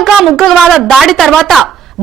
పహల్గా ఉగ్రవాద దాడి తర్వాత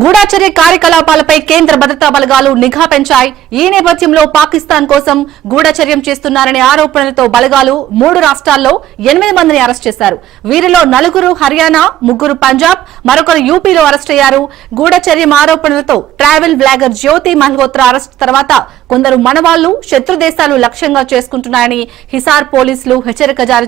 గూఢాచర్య కార్యకలాపాలపై కేంద్ర భద్రతా బలగాలు నిఘా పెంచాయి. ఈ నేపథ్యంలో పాకిస్తాన్ కోసం గూఢచర్యం చేస్తున్నారనే ఆరోపణలతో బలగాలు మూడు రాష్ట్రాల్లో ఎనిమిది మందిని అరెస్ట్ చేశారు. వీరిలో నలుగురు హర్యానా ముగ్గురు పంజాబ్ మరొకరు యూపీలో అరెస్ట్ అయ్యారు. గూఢచర్యం ఆరోపణలతో travel blogger Jyoti Malhotra arrest తర్వాత కొందరు మనవాళ్ళు శత్రు దేశాలు లక్ష్యంగా చేసుకుంటున్నాయని హిసార్ పోలీసులు హెచ్చరిక జారీ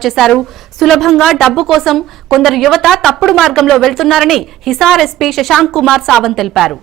చేశారు. సులభంగా డబ్బు కోసం కొందరు యువత తప్పుడు మార్గంలో వెళ్తున్నారని హిసార్ ఎస్పీ శశాంక్ కుమార్ రావణ్ తెలిపారు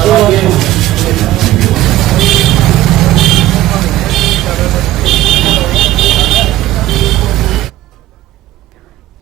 Thank you.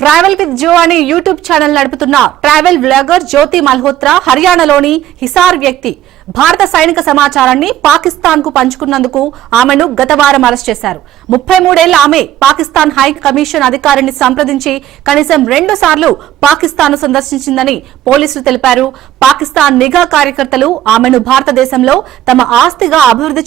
Travel with Jo అనే యూట్యూబ్ ఛానల్ నడుపుతున్న ట్రావెల్ బ్లాగర్ జ్యోతి మల్హోత్రా హర్యానాలోని హిసార్ వ్యక్తి. భారత సైనిక సమాచారాన్ని పాకిస్తాన్కు పంచుకున్నందుకు ఆమెను గత వారం అరెస్ట్ చేశారు. ముప్పై మూడేళ్ళ ఆమె పాకిస్తాన్ హై కమిషన్ అధికారిని సంప్రదించి కనీసం రెండు సార్లు పాకిస్తాన్ సందర్శించిందని పోలీసులు తెలిపారు. పాకిస్తాన్ నిఘా కార్యకర్తలు ఆమెను భారతదేశంలో తమ ఆస్తిగా అభివృద్ధి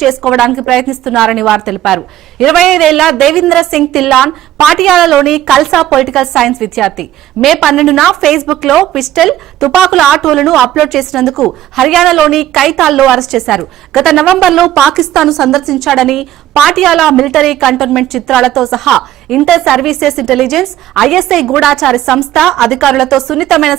చేసుకోవడానికి ప్రయత్నిస్తున్నారని వారు తెలిపారు. ఇరవై ఐదేళ్ళ దేవీంద్ర సింగ్ తిల్లాన్ పాటియాలలోని కల్సా పొలిటికల్ సైన్స్ విద్యార్థి. మే పన్నెండున ఫేస్బుక్లో పిస్టల్ తుపాకుల ఆటోలను అప్లోడ్ చేసినందుకు హర్యానాలోని నైతాల్లో అరెస్ట్ చేశారు. గత నవంబర్లో పాకిస్తాన్ సందర్శించాడని పాటియాలా మిలిటరీ కంటోన్మెంట్ చిత్రాలతో సహా ఇంటర్ సర్వీసెస్ ఇంటెలిజెన్స్ ఐఎస్ఐ గూఢాచారి సంస్థ అధికారులతో సున్నితమైన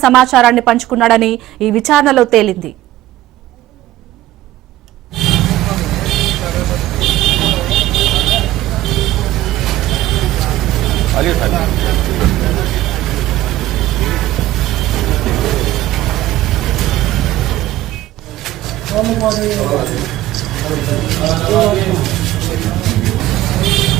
సమాచారాన్ని పంచుకున్నాడని ఈ విచారణలో తేలింది. आगे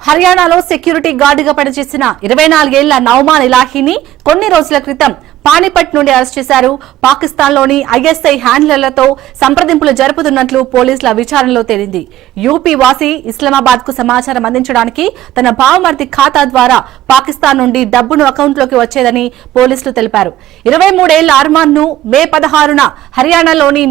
హర్యానాలో సెక్యూరిటీ గార్డుగా పనిచేసిన ఇరవై నాలుగేళ్ళ నౌమాన్ ఇలాహీని కొన్ని రోజుల క్రితం పానిపట్ నుండి అరెస్ట్ చేశారు. పాకిస్తాన్లోని ఐఎస్ఐ హ్యాండ్లర్లతో సంప్రదింపులు జరుపుతున్నట్లు పోలీసుల విచారణలో తేలింది. యూపీ వాసి ఇస్లామాబాద్కు సమాచారం అందించడానికి తన భావమర్తి ఖాతా ద్వారా పాకిస్తాన్ నుండి డబ్బును అకౌంట్లోకి వచ్చేదని పోలీసులు తెలిపారు. ఇరవై మూడేళ్ళ అర్మాన్ను మే పదహారున హర్యానాలోని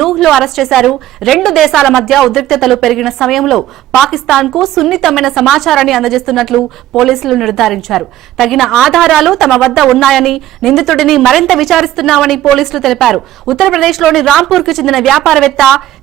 నూహ్లో అరెస్ట్ చేశారు. రెండు దేశాల మధ్య ఉద్రిక్తతలు పెరిగిన సమయంలో పాకిస్తాన్కు సున్నితమైన సమాచారాన్ని అందజేస్తున్నట్లు పోలీసులు నిర్ధారించారు. తగిన ఆధారాలు తమ వద్ద ఉన్నాయని నిందితుడిని మరింత విచారిస్తున్నామని పోలీసులు తెలిపారు. ఉత్తరప్రదేశ్లోని రాంపూర్కు చెందిన వ్యాపారవేత్త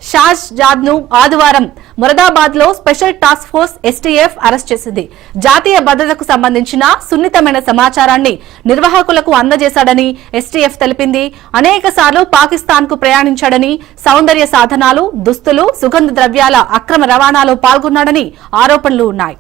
షాజ్ జాద్ను ఆదివారం మొరదాబాద్లో special task force STF arrest చేసింది. జాతీయ భద్రతకు సంబంధించిన సున్నితమైన సమాచారాన్ని నిర్వాహకులకు అందజేశాడని ఎస్టీఎఫ్ తెలిపింది. అనేక సార్లు పాకిస్తాన్కు ప్రయాణించాడని సౌందర్య సాధనాలు దుస్తులు సుగంధ ద్రవ్యాల అక్రమ రవాణాలో పాల్గొన్నాడని ఆరోపణలు ఉన్నాయి.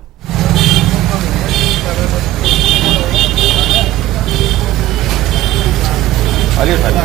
आगे खाली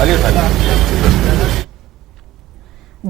आगे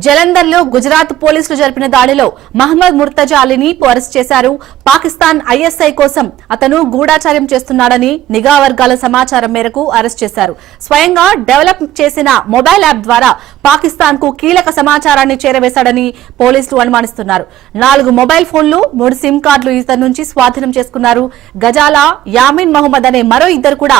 జలంధర్లో గుజరాత్ పోలీసులు జరిపిన దాడిలో మహమ్మద్ ముర్తజా అలీని అరెస్ట్ చేశారు. పాకిస్తాన్ ఐఎస్ఐ కోసం అతను గూఢాచార్యం చేస్తున్నాడని నిఘా వర్గాల సమాచారం మేరకు అరెస్ట్ చేశారు. స్వయంగా డెవలప్ చేసిన మొబైల్ యాప్ ద్వారా పాకిస్తాన్కు కీలక సమాచారాన్ని చేరవేశాడని పోలీసులు అనుమానిస్తున్నారు. నాలుగు మొబైల్ ఫోన్లు మూడు సిమ్ కార్డులు ఇతని నుంచి స్వాధీనం చేసుకున్నారు. గజాలా యామిన్ మహమ్మద్ అనే మరో ఇద్దరు కూడా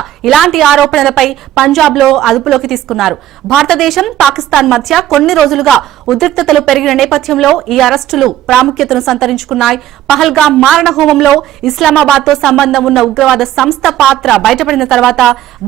ఇలాంటి ఆరోపణలపై పంజాబ్లో అదుపులోకి తీసుకున్నారు. భారతదేశం పాకిస్తాన్ మధ్య కొన్ని రోజులుగా ఉద్రిక్తతలు పెరిగిన నేపథ్యంలో ఈ అరెస్టులు ప్రాముఖ్యతను సంతరించుకున్నాయి. పహల్గాం మారణ హోమంలో ఇస్లామాబాద్తో సంబంధం ఉన్న ఉగ్రవాద సంస్థ పాత్ర బయటపడిన తర్వాత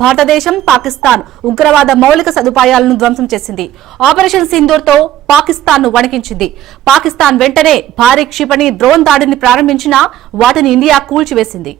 భారతదేశం పాకిస్తాన్ ఉగ్రవాద మౌలిక సదుపాయాలను ధ్వంసం చేసింది. ఆపరేషన్ సింధూర్తో పాకిస్తాన్ను వణికించింది. పాకిస్తాన్ వెంటనే భారీ క్షిపణి డ్రోన్ దాడిని ప్రారంభించినా వాటిని ఇండియా కూల్చివేసింది.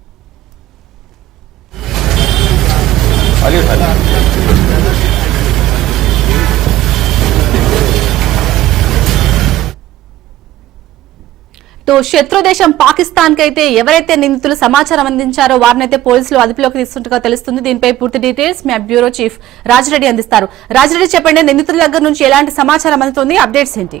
తో శత్రుదేశం పాకిస్తాన్ కైతే ఎవరైతే నిందితులు సమాచారం అందించారో వారినైతే పోలీసులు అదుపులోకి తీసుకుంటుగా తెలుస్తుంది. దీనిపై పూర్తి డీటెయిల్స్ మీ బ్యూరో చీఫ్ రాజిరెడ్డి అందిస్తారు. రాజిరెడ్డి చెప్పండి నిందితుల దగ్గర నుంచి ఎలాంటి సమాచారం అందుతుంది? అప్డేట్స్ ఏంటి?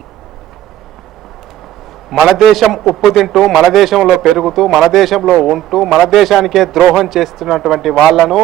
మన దేశం ఉప్పు తింటూ మన దేశంలో పెరుగుతూ మన దేశంలో ఉంటూ మన దేశానికే ద్రోహం చేస్తున్నటువంటి వాళ్ళను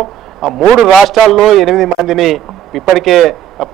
మూడు రాష్ట్రాల్లో ఎనిమిది మందిని ఇప్పటికే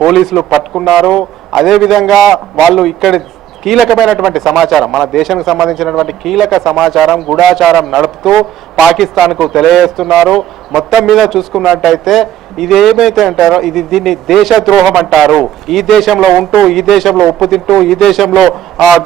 పోలీసులు పట్టుకున్నారు. అదేవిధంగా వాళ్ళు ఇక్కడ కీలకమైనటువంటి సమాచారం. మన దేశానికి సంబంధించినటువంటి కీలక సమాచారం గూఢాచారం నడుపుతూ పాకిస్తాన్కు తెలియజేస్తున్నారు. మొత్తం మీద చూసుకున్నట్టయితే ఇది ఏమైతే అంటారో ఇది దీన్ని దేశద్రోహం అంటారు. ఈ దేశంలో ఉంటూ ఈ దేశంలో ఉప్పు తింటూ ఈ దేశంలో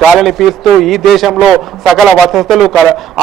గాలిని పీస్తూ ఈ దేశంలో సకల వసతులు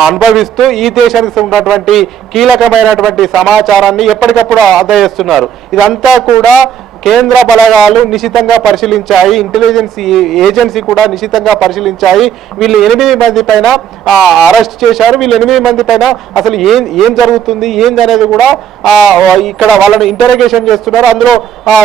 అనుభవిస్తూ ఈ దేశానికి ఉన్నటువంటి కీలకమైనటువంటి సమాచారాన్ని ఎప్పటికప్పుడు అందజేస్తున్నారు ఇదంతా కూడా కేంద్ర బలగాలు నిశితంగా పరిశీలించాయి ఇంటెలిజెన్స్ ఏజెన్సీ కూడా నిశితంగా పరిశీలించాయి. వీళ్ళు ఎనిమిది మంది పైన అరెస్ట్ చేశారు. వీళ్ళు ఎనిమిది మంది పైన అసలు ఏం ఏం జరుగుతుంది ఏంది అనేది కూడా ఇక్కడ వాళ్ళని ఇంటరగేషన్ చేస్తున్నారు. అందులో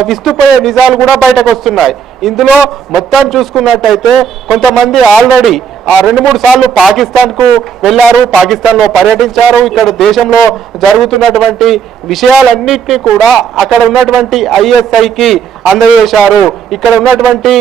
విస్తుపోయే నిజాలు కూడా బయటకు వస్తున్నాయి. ఇందులో మొత్తం చూసుకున్నట్టయితే కొంతమంది ఆల్రెడీ రెండు మూడు సార్లు పాకిస్తాన్కు వెళ్ళారు. పాకిస్తాన్లో పర్యటించారు. ఇక్కడ దేశంలో జరుగుతున్నటువంటి విషయాలన్నింటినీ కూడా అక్కడ ఉన్నటువంటి ఐఎస్ఐకి అందజేశారు. ఇక్కడ ఉన్నటువంటి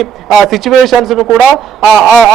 సిచ్యువేషన్స్ను కూడా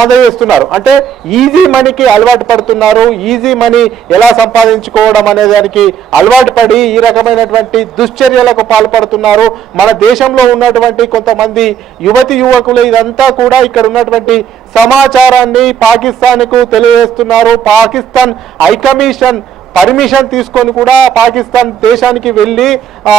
అందజేస్తున్నారు. అంటే ఈజీ మనీకి అలవాటు పడుతున్నారు. ఈజీ మనీ ఎలా సంపాదించుకోవడం అనే దానికి అలవాటు పడి ఈ రకమైనటువంటి దుశ్చర్యలకు పాల్పడుతున్నారు. మన దేశంలో ఉన్నటువంటి కొంతమంది యువతి యువకులు ఇదంతా కూడా ఇక్కడ ఉన్నటువంటి సమాచారాన్ని పాకిస్తాన్కు తెలియజేస్తున్నారు. పాకిస్తాన్ హైకమిషన్ పర్మిషన్ తీసుకొని కూడా పాకిస్తాన్ దేశానికి వెళ్ళి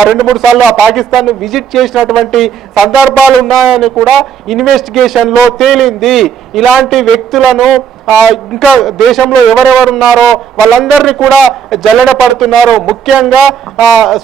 రెండు మూడు సార్లు ఆ పాకిస్తాన్ విజిట్ చేసినటువంటి సందర్భాలు ఉన్నాయని కూడా ఇన్వెస్టిగేషన్లో తేలింది. ఇలాంటి వ్యక్తులను ఇంకా దేశంలో ఎవరెవరు ఉన్నారో వాళ్ళందరినీ కూడా జల్లెడ పడుతున్నారు. ముఖ్యంగా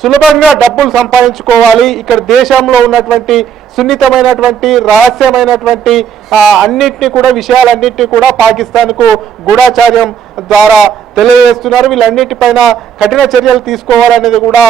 సులభంగా డబ్బులు సంపాదించుకోవాలి. ఇక్కడ దేశంలో ఉన్నటువంటి సున్నితమైనటువంటి రహస్యమైనటువంటి అన్నిటినీ కూడా విషయాలన్నింటినీ కూడా పాకిస్తాన్కు గూఢాచార్యం ద్వారా తెలియజేస్తున్నారు. వీళ్ళన్నిటిపైన కఠిన చర్యలు తీసుకోవాలనేది కూడా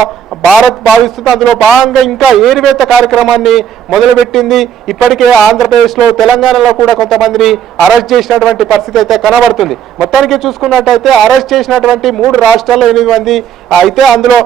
భారత్ భావిస్తుంది. అందులో భాగంగా ఇంకా ఏరివేత కార్యక్రమాన్ని మొదలుపెట్టింది. ఇప్పటికే ఆంధ్రప్రదేశ్లో తెలంగాణలో కూడా కొంతమందిని అరెస్ట్ చేసినటువంటి పరిస్థితి అయితే కనబడుతుంది. మొత్తానికి చూసుకున్నట్టయితే అరెస్ట్ చేసినటువంటి మూడు రాష్ట్రాల్లో ఎనిమిది మంది అయితే అందులో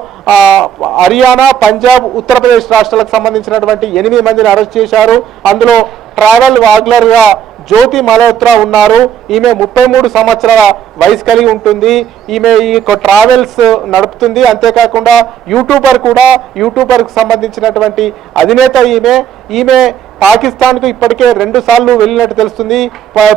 హర్యానా పంజాబ్ ఉత్తరప్రదేశ్ రాష్ట్రాలకు సంబంధించినటువంటి ఎనిమిది మందిని అరెస్ట్ చేశారు. అందులో ట్రావెల్ వాగ్లర్గా జ్యోతి మల్హోత్రా ఉన్నారు. ఈమె ముప్పై మూడు సంవత్సరాల వయసు కలిగి ఉంటుంది. ఈమె ఈ యొక్క ట్రావెల్స్ నడుపుతుంది. అంతేకాకుండా యూట్యూబర్ కూడా యూట్యూబర్కు సంబంధించినటువంటి అధినేత ఈమె. ఈమె పాకిస్తాన్కు ఇప్పటికే రెండు సార్లు వెళ్ళినట్టు తెలుస్తుంది.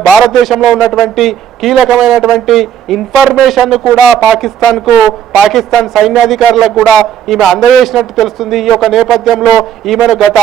భారతదేశంలో ఉన్నటువంటి కీలకమైనటువంటి ఇన్ఫర్మేషన్ కూడా పాకిస్తాన్కు పాకిస్తాన్ సైన్యాధికారులకు కూడా ఈమె అందజేసినట్టు తెలుస్తుంది. ఈ యొక్క నేపథ్యంలో ఈమెను గత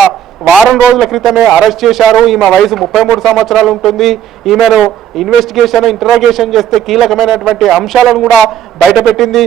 వారం రోజుల క్రితమే అరెస్ట్ చేశారు. ఈమె వయసు ముప్పై మూడు సంవత్సరాలు ఉంటుంది. ఈమెను ఇన్వెస్టిగేషన్ ఇంటరాగేషన్ చేస్తే కీలకమైనటువంటి అంశాలను కూడా బయటపెట్టింది.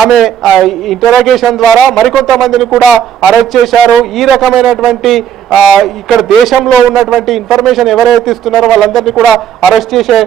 ఆమె ఇంటరాగేషన్ ద్వారా మరికొంతమందిని కూడా అరెస్ట్ చేశారు. ఈ రకమైనటువంటి ఇక్కడ దేశంలో ఉన్నటువంటి ఇన్ఫర్మేషన్ ఎవరైతే ఇస్తున్నారో వాళ్ళందరినీ కూడా అరెస్ట్ చేసే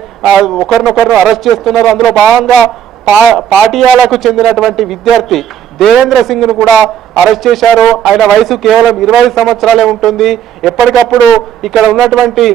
ఒకరినొకరు అరెస్ట్ చేస్తున్నారు. అందులో భాగంగా పా పాటియాలకు చెందినటువంటి విద్యార్థి దేవేంద్ర సింగ్ను కూడా అరెస్ట్ చేశారు. ఆయన వయసు కేవలం ఇరవై సంవత్సరాలే ఉంటుంది. ఎప్పటికప్పుడు ఇక్కడ ఉన్నటువంటి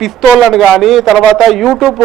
పిస్తోళ్ళను కానీ తర్వాత యూట్యూబ్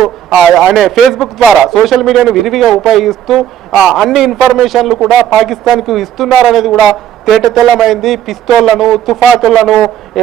అనే ఫేస్బుక్ ద్వారా సోషల్ మీడియాను విరివిగా ఉపయోగిస్తూ అన్ని ఇన్ఫర్మేషన్లు కూడా పాకిస్తాన్కు ఇస్తున్నారనేది కూడా తేటతెల్లమైంది. పిస్తోళ్ళను తుఫాతులను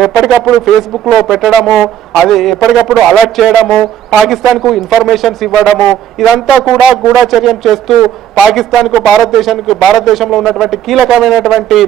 ఎప్పటికప్పుడు ఫేస్బుక్లో పెట్టడము అది ఎప్పటికప్పుడు అలర్ట్ చేయడము పాకిస్తాన్కు ఇన్ఫర్మేషన్స్ ఇవ్వడము ఇదంతా కూడా గూఢచర్యం చేస్తూ పాకిస్తాన్కు భారతదేశానికి భారతదేశంలో ఉన్నటువంటి కీలకమైనటువంటి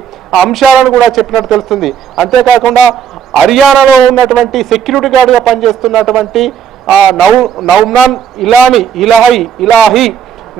అంశాలను కూడా చెప్పినట్టు తెలుస్తుంది. అంతేకాకుండా హర్యానాలో ఉన్నటువంటి సెక్యూరిటీ గార్డుగా పనిచేస్తున్నటువంటి నౌ నౌనమ్ ఇలాని ఇలాహి ఇలాహి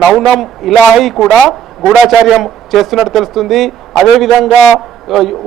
నౌనం ఇలాహి కూడా గూఢాచార్యం చేస్తున్నట్టు తెలుస్తుంది. అదేవిధంగా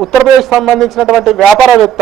ఉత్తరప్రదేశ్ సంబంధించినటువంటి వ్యాపారవేత్త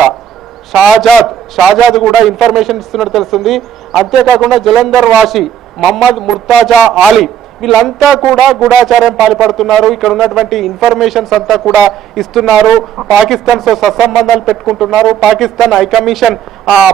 షాజాద్ షాజాద్ కూడా ఇన్ఫర్మేషన్ ఇస్తున్నట్టు తెలుస్తుంది. అంతేకాకుండా జలంధర్ వాసి మహమ్మద్ ముర్తాజా ఆలీ వీళ్ళంతా కూడా గూఢాచార్యం పాల్పడుతున్నారు. ఇక్కడ ఉన్నటువంటి ఇన్ఫర్మేషన్స్ అంతా కూడా ఇస్తున్నారు. పాకిస్తాన్తో సత్సంబంధాలు పెట్టుకుంటున్నారు. పాకిస్తాన్ హైకమిషన్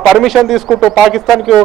పర్మిషన్ తీసుకుంటూ పాకిస్తాన్కి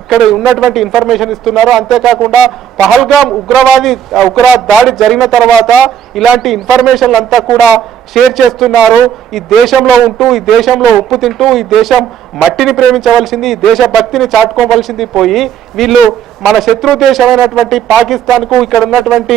ఇక్కడ ఉన్నటువంటి ఇన్ఫర్మేషన్ ఇస్తున్నారు. అంతేకాకుండా పహల్గామ్ ఉగ్రవాది ఉగ్ర దాడి జరిగిన తర్వాత ఇలాంటి ఇన్ఫర్మేషన్లు అంతా కూడా షేర్ చేస్తున్నారు. ఈ దేశంలో ఉంటూ ఈ దేశంలో ఉప్పు తింటూ ఈ దేశం మట్టిని ప్రేమించవలసింది ఈ దేశ భక్తిని చాటుకోవలసింది పోయి వీళ్ళు మన శత్రు దేశమైనటువంటి పాకిస్తాన్కు ఇక్కడ ఉన్నటువంటి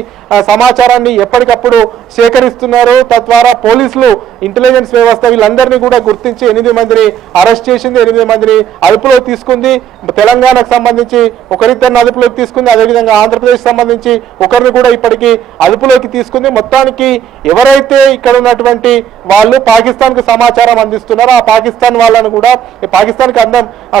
సమాచారాన్ని ఎప్పటికప్పుడు సేకరిస్తున్నారు. తద్వారా పోలీసులు ఇంటెలిజెన్స్ వ్యవస్థ వీళ్ళందరినీ కూడా గుర్తించి ఎనిమిది మందిని అరెస్ట్ చేసింది ఎనిమిది మందిని అదుపులోకి తీసుకుంది. తెలంగాణకు సంబంధించి ఒకరిద్దరిని అదుపులోకి తీసుకుంది. అదేవిధంగా ఆంధ్రప్రదేశ్ సంబంధించి ఒకరిని కూడా ఇప్పటికీ అదుపులోకి తీసుకుంది. మొత్తానికి ఎవరైతే ఇక్కడ ఉన్నటువంటి వాళ్ళు పాకిస్తాన్కు సమాచారం అందిస్తున్నారో ఆ పాకిస్తాన్ వాళ్ళను కూడా పాకిస్తాన్కి అందం ఆ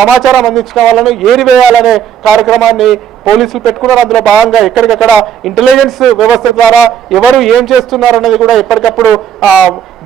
సమాచారం అందించిన వాళ్ళను ఏరివేయాలనే కార్యక్రమాన్ని పోలీసులు పెట్టుకున్నారు. అందులో భాగంగా ఎక్కడికక్కడ ఇంటెలిజెన్స్ వ్యవస్థ ద్వారా ఎవరు ఏం చేస్తున్నారు అనేది కూడా ఎప్పటికప్పుడు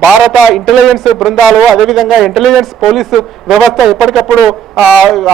భారత ఇంటెలిజెన్స్ బృందాలు అదేవిధంగా ఇంటెలిజెన్స్ పోలీసు వ్యవస్థ ఎప్పటికప్పుడు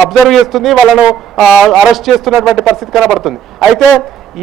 అబ్జర్వ్ చేస్తుంది వాళ్ళను అరెస్ట్ చేస్తున్నటువంటి పరిస్థితి కనబడుతుంది. అయితే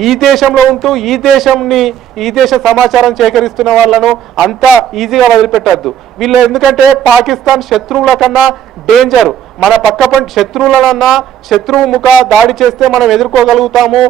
ఈ దేశంలో ఉంటూ ఈ దేశంని ఈ దేశ సమాచారం సేకరిస్తున్న వాళ్ళను అంత ఈజీగా వదిలిపెట్టద్దు. వీళ్ళు ఎందుకంటే పాకిస్తాన్ శత్రువుల కన్నా డేంజరు మన పక్క పంట శత్రువులనన్నా శత్రువు ముఖ దాడి చేస్తే మనం ఎదుర్కోగలుగుతాము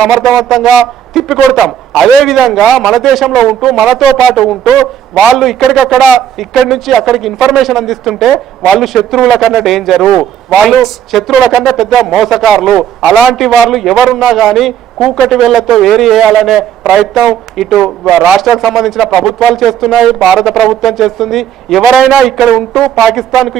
సమర్థవంతంగా తిప్పికొడతాం. అదే విధంగా మన దేశంలో ఉంటూ మనతో పాటు ఉంటూ వాళ్ళు ఇక్కడికక్కడ ఇక్కడి నుంచి అక్కడికి ఇన్ఫర్మేషన్ అందిస్తుంటే వాళ్ళు శత్రువుల కన్నా డేంజరు వాళ్ళు శత్రువుల కన్నా పెద్ద మోసకారులు. అలాంటి వాళ్ళు ఎవరున్నా కానీ కూకటి వేళ్ళతో ఏరి వేయాలనే ప్రయత్నం ఇటు రాష్ట్రాలకు సంబంధించిన ప్రభుత్వాలు చేస్తున్నాయి భారత ప్రభుత్వం చేస్తుంది. ఎవరైనా ఇక్కడ ఉంటూ పాకిస్తాన్కు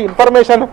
ఇన్ఫర్మేషన్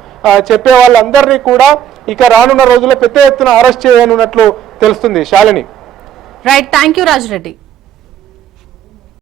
చెప్పే వాళ్ళందరినీ కూడా ఇక రానున్న రోజుల్లో పెద్ద ఎత్తున అరెస్ట్ చేయనున్నట్లు తెలుస్తుంది. Shalini. Right thank you Rajareddy